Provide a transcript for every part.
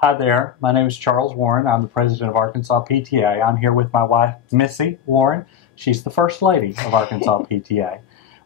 Hi there, my name is Charles Warren. I'm the president of Arkansas PTA. I'm here with my wife, Missy Warren. She's the first lady of Arkansas PTA.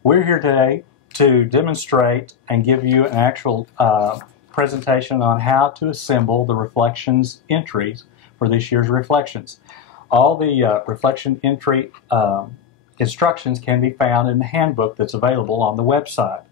We're here today to demonstrate and give you an actual uh, presentation on how to assemble the reflections entries for this year's reflections. All the uh, reflection entry um, instructions can be found in the handbook that's available on the website.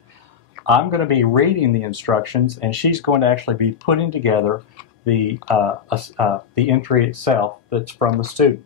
I'm going to be reading the instructions and she's going to actually be putting together the, uh, uh, the entry itself that's from the student.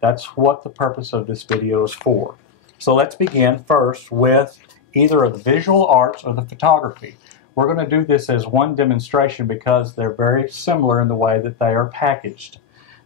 That's what the purpose of this video is for. So let's begin first with either of the visual arts or the photography. We're going to do this as one demonstration because they're very similar in the way that they are packaged.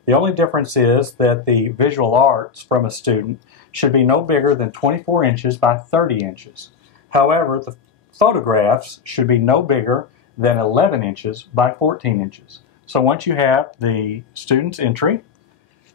The only difference is that the visual arts from a student should be no bigger than 24 inches by 30 inches. However, the photographs should be no bigger than 11 inches by 14 inches. So once you have the student's entry,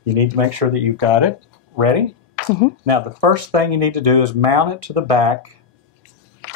you need to make sure that you've got it ready. Mm -hmm. Now the first thing you need to do is mount it to the back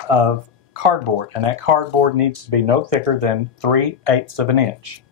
of cardboard, and that cardboard needs to be no thicker than 3 eighths of an inch.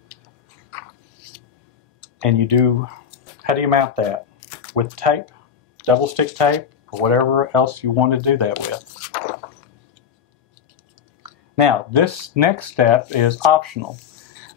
And you do, how do you mount that? With tape, double stick tape, or whatever else you want to do that with. Now, this next step is optional.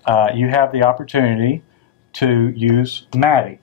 Uh, you have the opportunity to use matting.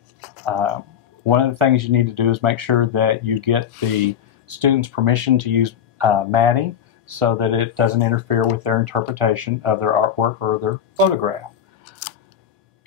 Uh, one of the things you need to do is make sure that you get the student's permission to use uh, matting so that it doesn't interfere with their interpretation of their artwork or their photograph.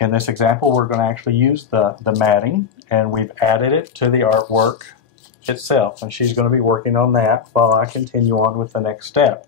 In this example, we're going to actually use the, the matting, and we've added it to the artwork itself, and she's going to be working on that while I continue on with the next step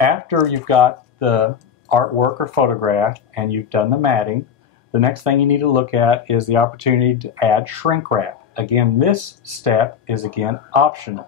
after you've got the artwork or photograph and you've done the matting, the next thing you need to look at is the opportunity to add shrink wrap. Again, this step is again optional.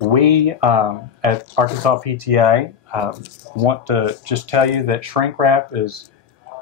We um, at Arkansas PTA um, want to just tell you that shrink wrap is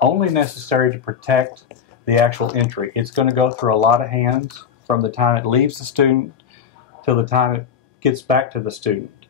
only necessary to protect the actual entry. It's going to go through a lot of hands from the time it leaves the student till the time it gets back to the student.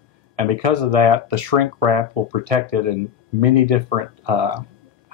And because of that, the shrink wrap will protect it in many different, uh,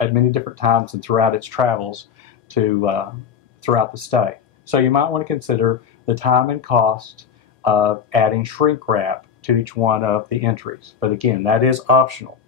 at many different times and throughout its travels to uh, throughout the state. So you might want to consider the time and cost of adding shrink wrap to each one of the entries. But again, that is optional.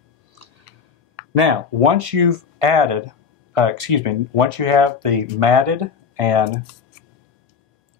Now, once you've added, uh, excuse me, once you have the matted and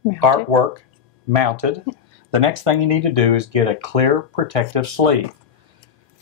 mounted. artwork mounted, the next thing you need to do is get a clear protective sleeve.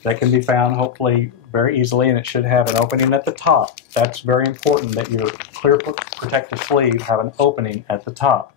That can be found hopefully very easily and it should have an opening at the top. That's very important that your clear protective sleeve have an opening at the top.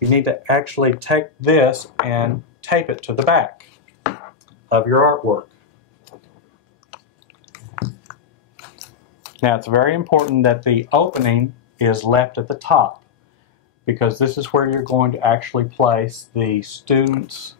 You need to actually take this and tape it to the back of your artwork. Now it's very important that the opening is left at the top because this is where you're going to actually place the student's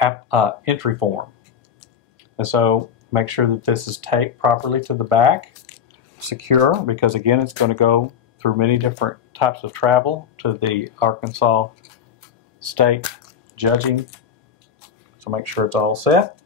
uh, entry form. And so make sure that this is taped properly to the back, secure, because again it's going to go through many different types of travel to the Arkansas State Judging. So make sure it's all set.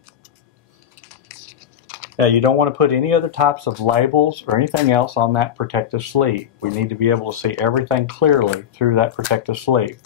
Now you don't want to put any other types of labels or anything else on that protective sleeve. We need to be able to see everything clearly through that protective sleeve.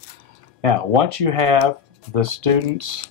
Now once you have the student's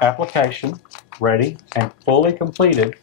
application ready and fully completed,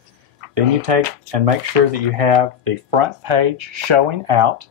then you take and make sure that you have the front page showing out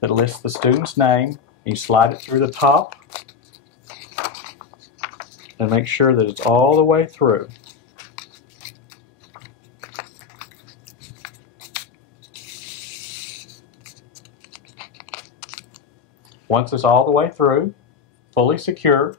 that lists the student's name. You slide it through the top and make sure that it's all the way through. Once it's all the way through, fully secure,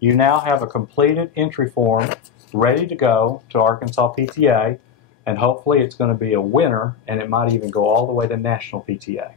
you now have a completed entry form ready to go to Arkansas PTA, and hopefully it's going to be a winner, and it might even go all the way to National PTA.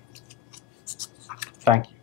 Thank you.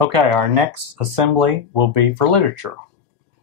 Okay, our next assembly will be for literature.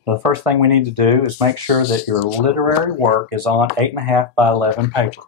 The first thing we need to do is make sure that your literary work is on 8.5 by 11 paper.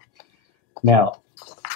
Now,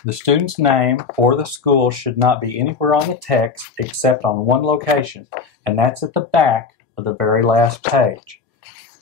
the student's name or the school should not be anywhere on the text except on one location, and that's at the back of the very last page.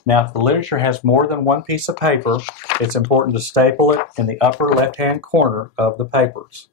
Now, if the literature has more than one piece of paper, it's important to staple it in the upper left-hand corner of the papers.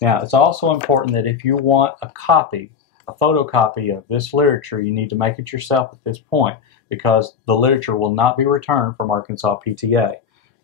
Now, it's also important that if you want a copy, a photocopy of this literature, you need to make it yourself at this point because the literature will not be returned from Arkansas PTA.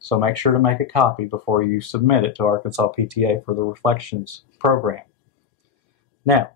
So make sure to make a copy before you submit it to Arkansas PTA for the Reflections program. Now,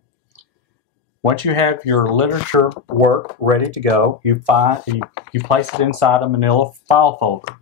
once you have your literature work ready to go, you, find, you, you place it inside a manila file folder.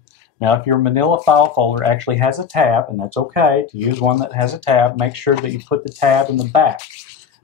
Now, if your manila file folder actually has a tab, and that's okay to use one that has a tab, make sure that you put the tab in the back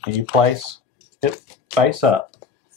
and you place it face up.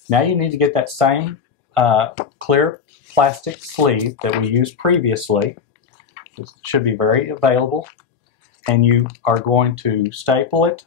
Now you need to get that same uh, clear plastic sleeve that we used previously. It should be very available. And you are going to staple it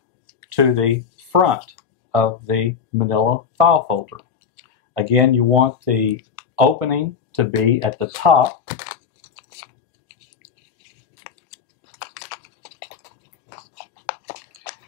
to the front of the manila file folder. Again, you want the opening to be at the top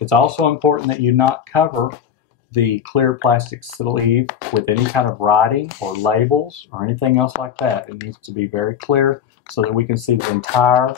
It's also important that you not cover the clear plastic sleeve with any kind of writing or labels or anything else like that. It needs to be very clear so that we can see the entire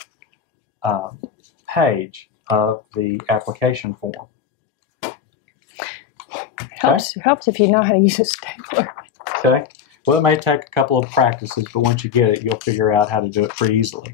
uh, page of the application form. Helps helps if you know how to use a stapler. Okay. Well, it may take a couple of practices, but once you get it, you'll figure out how to do it pretty easily.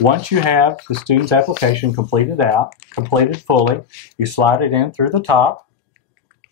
Once you have the student's application completed out, completed fully, you slide it in through the top,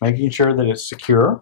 making sure that it's secure.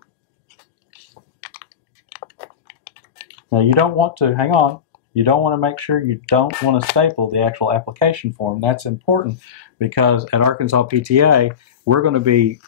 Now you don't want to, hang on, you don't want to make sure you don't want to staple the actual application form. That's important because at Arkansas PTA, we're going to be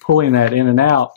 pulling that in and out,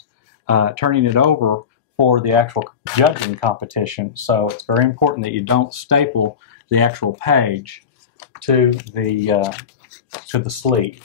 uh, turning it over for the actual judging competition. So it's very important that you don't staple the actual page to the uh, to the sleeve.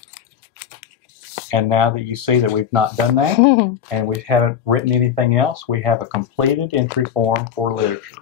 And now that you see that we've not done that and we haven't written anything else, we have a completed entry form for literature.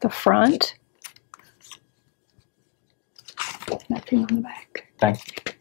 the front. Nothing on the back. Thank you.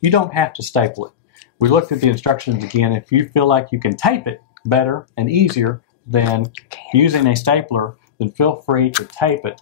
You don't have to staple it. We looked at the instructions again. If you feel like you can tape it better and easier than using a stapler, then feel free to tape it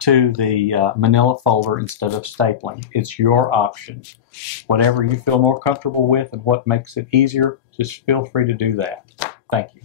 to the uh, manila folder instead of stapling. It's your option. Whatever you feel more comfortable with and what makes it easier, just feel free to do that. Thank you.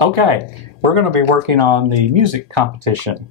Okay, we're going to be working on the music competition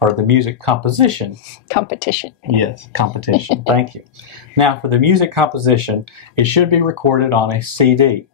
or the music composition Competition. Yes, competition. Thank you. Now, for the music composition, it should be recorded on a CD.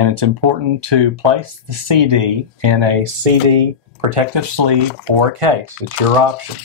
And it's important to place the CD in a CD protective sleeve or a case. It's your option.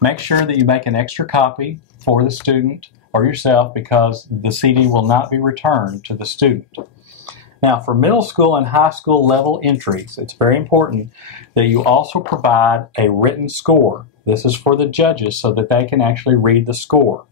Make sure that you make an extra copy for the student or yourself because the CD will not be returned to the student. Now, for middle school and high school level entries, it's very important that you also provide a written score. This is for the judges so that they can actually read the score.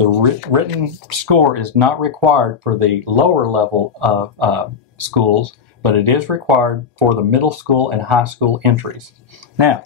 The written score is not required for the lower level of uh, schools, but it is required for the middle school and high school entries. Now,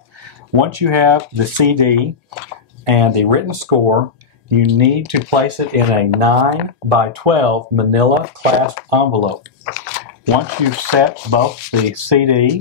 once you have the CD and the written score, you need to place it in a 9 by 12 manila clasp envelope. Once you've set both the CD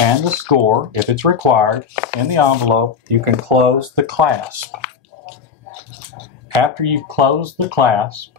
and the score, if it's required, in the envelope, you can close the clasp. After you've closed the clasp,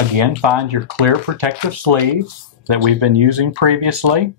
again, find your clear protective sleeve that we've been using previously,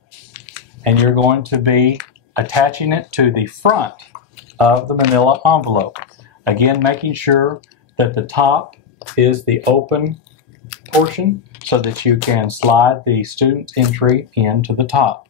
and you're going to be attaching it to the front of the manila envelope. Again, making sure that the top is the open portion so that you can slide the student's entry into the top.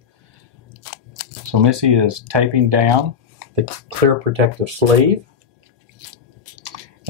So Missy is taping down the clear protective sleeve.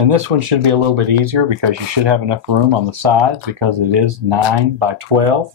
And this one should be a little bit easier because you should have enough room on the sides because it is 9 by 12.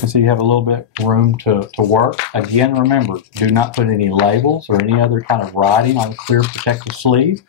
And so you have a little bit room to, to work. Again, remember, do not put any labels or any other kind of writing on the clear protective sleeve.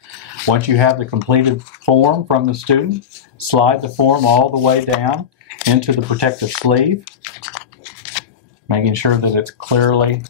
Once you have the completed form from the student, slide the form all the way down into the protective sleeve, making sure that it's clearly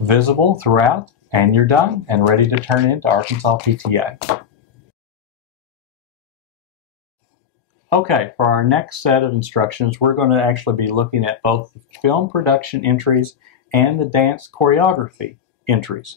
visible throughout, and you're done and ready to turn into Arkansas PTA. Okay, for our next set of instructions, we're going to actually be looking at both the film production entries and the dance choreography entries.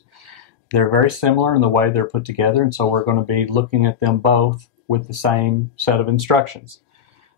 They're very similar in the way they're put together, and so we're going to be looking at them both with the same set of instructions.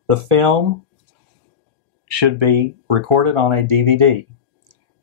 The film should be recorded on a DVD,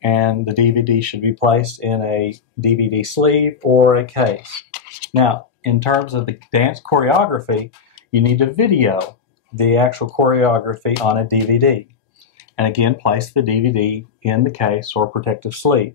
and the DVD should be placed in a DVD sleeve or a case. Now, in terms of the dance choreography, you need to video the actual choreography on a DVD. And again, place the DVD in the case or protective sleeve.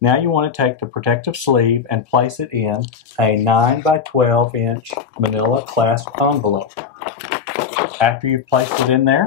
Now you want to take the protective sleeve and place it in a 9 by 12 inch manila clasp envelope. After you've placed it in there,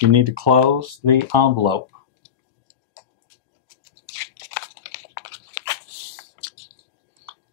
you need to close the envelope.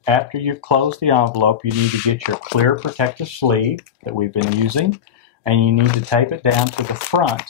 After you've closed the envelope, you need to get your clear protective sleeve that we've been using, and you need to tape it down to the front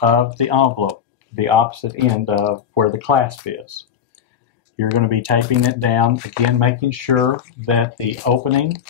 of the envelope, the opposite end of where the clasp is. You're going to be taping it down, again making sure that the opening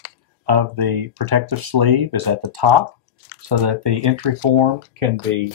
of the protective sleeve is at the top so that the entry form can be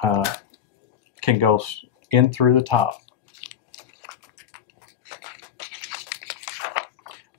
uh, can go in through the top.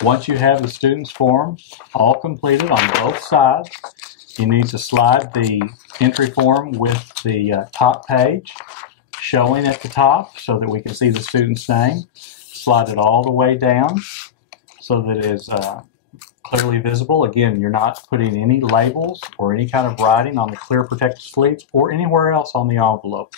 Once you have the student's form all completed on both sides, you need to slide the entry form with the uh, top page showing at the top so that we can see the student's name. Slide it all the way down so that it is uh, clearly visible. Again, you're not putting any labels or any kind of writing on the clear protective sleeves or anywhere else on the envelope.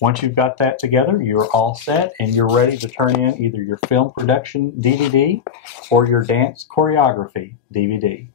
Once you've got that together, you're all set and you're ready to turn in either your film production DVD or your dance choreography DVD.